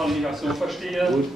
kann mich auch so verstehen. Gut.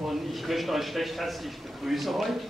Und ich möchte euch recht herzlich begrüßen heute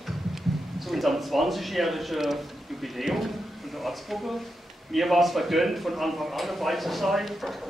zu unserem 20-jährigen Jubiläum von der Ortsgruppe. Mir war es vergönnt, von Anfang an dabei zu sein.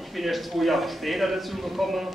Ich bin erst zwei Jahre später dazu gekommen,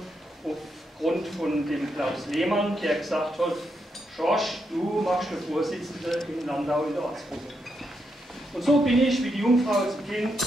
aufgrund von dem Klaus Lehmann, der gesagt hat, Schorsch, du machst den Vorsitzende im Landau in der Ortsgruppe. Und so bin ich, wie die Jungfrau zum Kind,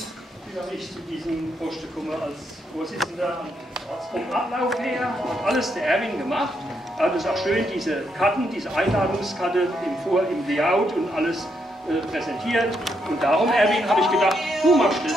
bin auch ich zu diesem Posten gekommen als Vorsitzender des Ortsgruppenablauf her. Hat alles der Erwin gemacht. Er hat es auch schön, diese Karten, diese Einladungskarte im, Vor-, im Layout und alles äh, präsentiert. Und darum, Erwin, habe ich gedacht, du machst es.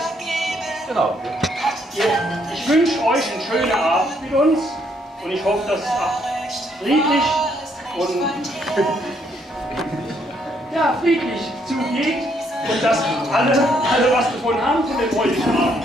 Genau. Ich wünsche euch einen schönen Abend mit uns und ich hoffe, dass es auch friedlich und ja, friedlich zugeht und dass alle, alle was davon haben von dem heutigen Abend.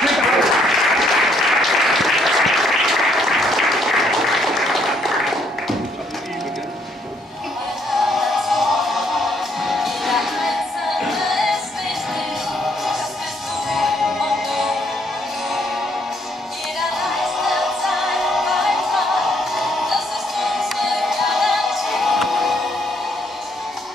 Glück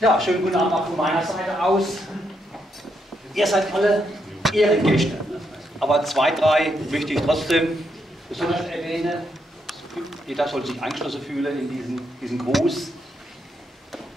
Ja, schönen guten Abend auch von meiner Seite aus. Ihr seid alle Ehrengäste. Aber zwei, drei möchte ich trotzdem besonders erwähnen. Jeder soll sich eingeschlossen fühlen in diesen, diesen Gruß.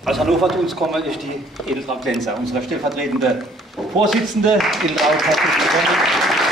Aus Hannover zu uns kommen ist die Edeltraut Glänzer, unsere stellvertretende Vorsitzende. Edeltraut, herzlich willkommen.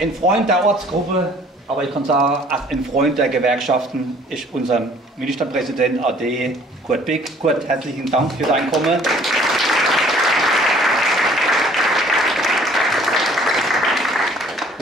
Ein Freund der Ortsgruppe, aber ich kann sagen, auch ein Freund der Gewerkschaften ist unser Ministerpräsident AD Kurt Bick. Kurt, herzlichen Dank für dein Kommen.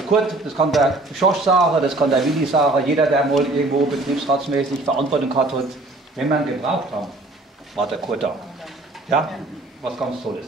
Kurt, das kann der Schorsch sagen, das kann der Willi sagen, jeder, der mal irgendwo betriebsratsmäßig Verantwortung gehabt hat, wenn man gebraucht haben, war der Kurt da. Ja, was ganz Tolles.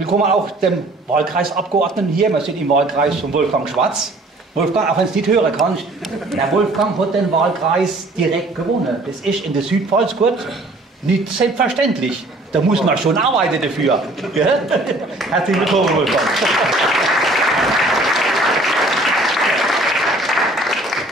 Willkommen auch dem Wahlkreisabgeordneten hier. Wir sind im Wahlkreis von Wolfgang Schwarz. Wolfgang, auch wenn du es nicht hören kannst, der Wolfgang hat den Wahlkreis direkt gewonnen. Das ist in der Südpfalz, gut, nicht selbstverständlich. Da muss man schon arbeiten dafür. Gell? Herzlich willkommen, Wolfgang.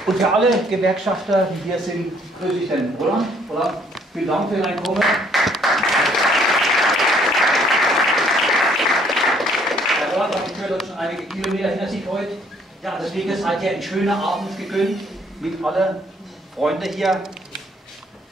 Und für alle Gewerkschafter, die hier sind, grüße ich den Roland. Roland, vielen Dank für dein Kommen. Roland hat gehört, hat schon einige Kilometer hinter sich heute. Ja, deswegen seid ihr ein schöner Abend gegönnt mit allen Freunden hier.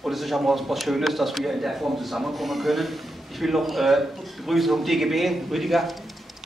Und es ist auch mal was Schönes, dass wir in der Form zusammenkommen können. Ich will noch äh, Grüße vom DGB, Rüdiger.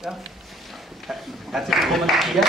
Ja. Her- Herzlich willkommen hier.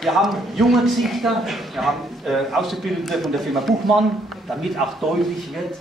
Wir haben junge Gesichter, wir haben äh, Auszubildende von der Firma Buchmann, damit auch deutlich wird,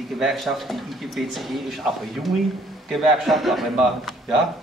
die Gewerkschaft, die IGBCE ist eine junge Gewerkschaft, auch wenn wir, ja,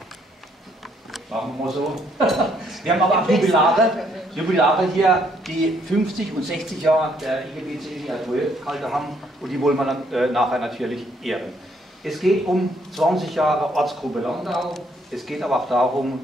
machen wir mal so. Wir haben aber auch Jubilare, Jubilare hier, die 50 und 60 Jahre der IGBCE gehalten haben und die wollen wir dann, äh, nachher natürlich ehren. Es geht um 20 Jahre Ortsgruppe Landau, es geht aber auch darum,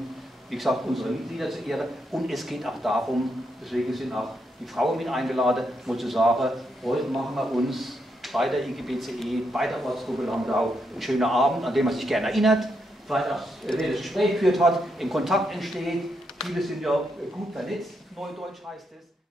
wie gesagt, unsere Mitglieder zu ehren. Und es geht auch darum, deswegen sind auch die Frauen mit eingeladen, mal zu sagen, heute machen wir uns bei der IGBCE, bei der Ortsgruppe Landau einen schönen Abend, an dem man sich gerne erinnert, auch, äh, wer das Gespräch geführt hat, in Kontakt entsteht. Viele sind ja äh, gut vernetzt, Neudeutsch heißt es.